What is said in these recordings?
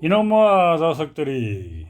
이놈아 자석들이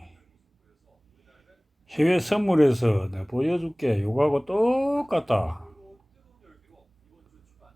해외 선물에서 내 보여줄게. 요거하고 똑같다.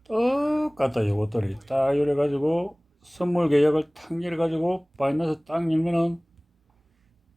똑같다. 요것들이 딱 이래 가지고 선물 계약을 탁 열어 가지고 바이너스 딱 열면은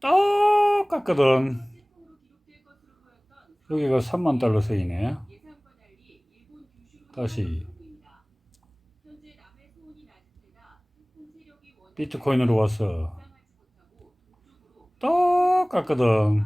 똑같거든. 여기가 3만 달러 세이네. 다시 비트코인으로 왔어 똑같거든.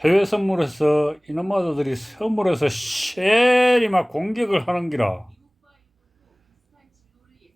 해외 선물에서 이놈아들이 선물에서 쉐리 막 공격을 하는 기라.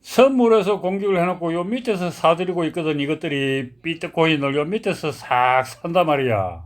선물에서 공격을 해놓고 요 밑에서 사들이고 있거든 이것들이. 비트코인을 요 밑에서 싹 산단 말이야.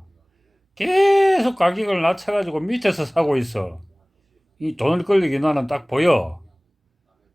계속 가격을 낮춰가지고 밑에서 사고 있어. 이 돈을 끌리기 나는 딱 보여.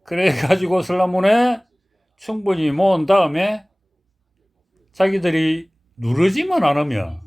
그래가지고 슬라문에 충분히 모은 다음에 자기들이 누르지만 않으면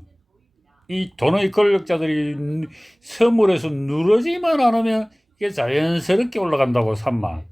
이 돈의 권력자들이 선물에서 누르지만 않으면 이게 자연스럽게 올라간다고 3만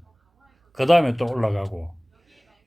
그 다음에 또 올라가고.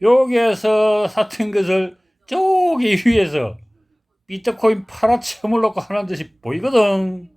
여기에서 사튼 것을 저기 위에서 비트코인 팔아쳐물놓고 하는 듯이 보이거든.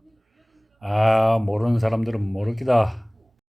아 모르는 사람들은 모르기다